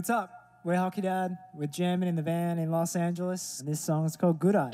what's up? We're Hockey Dad. We're jamming in the van in Los Angeles. And this song is called Good Eye.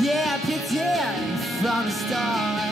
Yeah, I picked it from the start.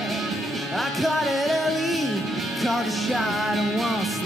I caught it early, Caught the shot once.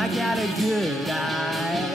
I got a good eye.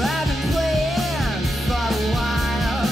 I've been playing for a while.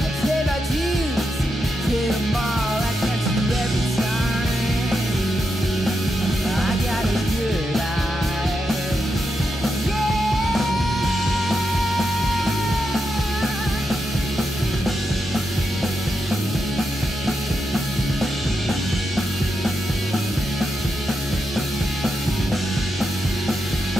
I pay my dues to tomorrow.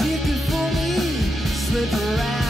If you could fool me, slip around.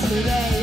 today.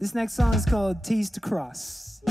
This next song is called T's to Cross.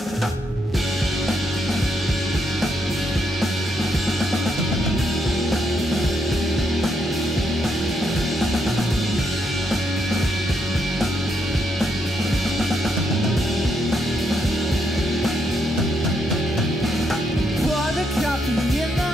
in the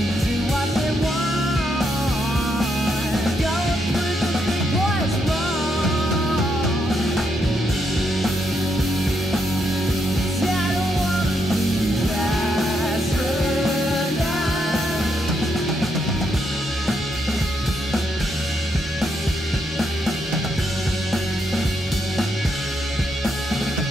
Thank you.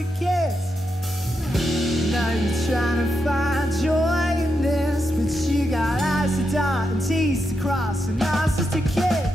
to kiss. Now you're trying to find joy in this, but you got eyes to dot and T's to cross and asses to kiss.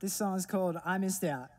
This song's called I Missed Out.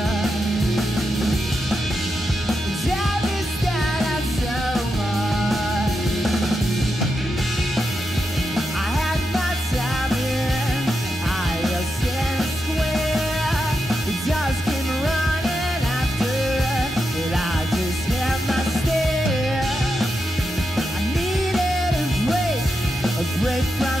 great from